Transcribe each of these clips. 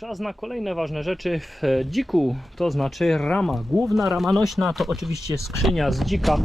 Czas na kolejne ważne rzeczy w e, dziku, to znaczy rama. Główna rama nośna to oczywiście skrzynia z dzika,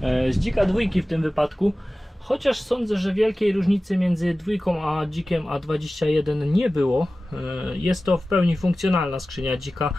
e, z dzika dwójki w tym wypadku. Chociaż sądzę, że wielkiej różnicy między dwójką a dzikiem A21 nie było. E, Jest to w pełni funkcjonalna skrzynia dzika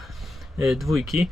dwójki,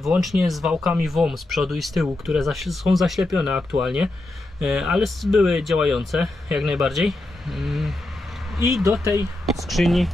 włącznie z wałkami WOM z przodu i z tyłu, które są zaślepione aktualnie, ale były działające jak najbardziej. Mm, I do tej skrzyni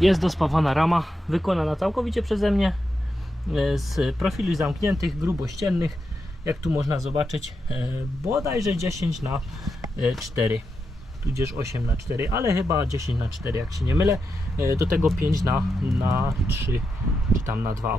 jest dospawana rama, wykonana całkowicie przeze mnie e, z profili zamkniętych, grubościennych, jak tu można zobaczyć, e, bodajże 10 na e, 4 tudzież 8 na 4, ale chyba 10 na 4 jak się nie mylę. E, Do tego 5 na, na 3 czy tam na 2,5.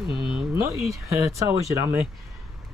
Mm, No i e, całość ramy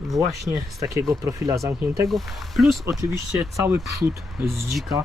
właśnie z takiego profila zamkniętego, plus oczywiście cały przód z dzika.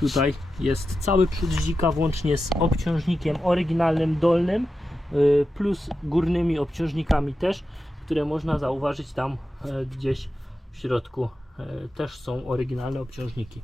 Tutaj jest cały przód dzika włącznie z obciążnikiem oryginalnym dolnym, y, plus górnymi obciążnikami też, które można zauważyć tam e, gdzieś w środku e, też są oryginalne obciążniki.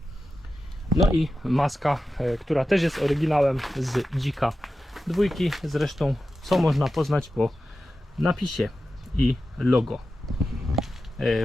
No i maska, e, która też jest oryginałem z dzika dwójki, zresztą co można poznać po napisie i logo.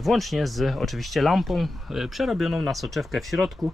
Włącznie z oczywiście lampą przerobioną na soczewkę w środku,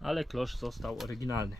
ale klosz został oryginalny.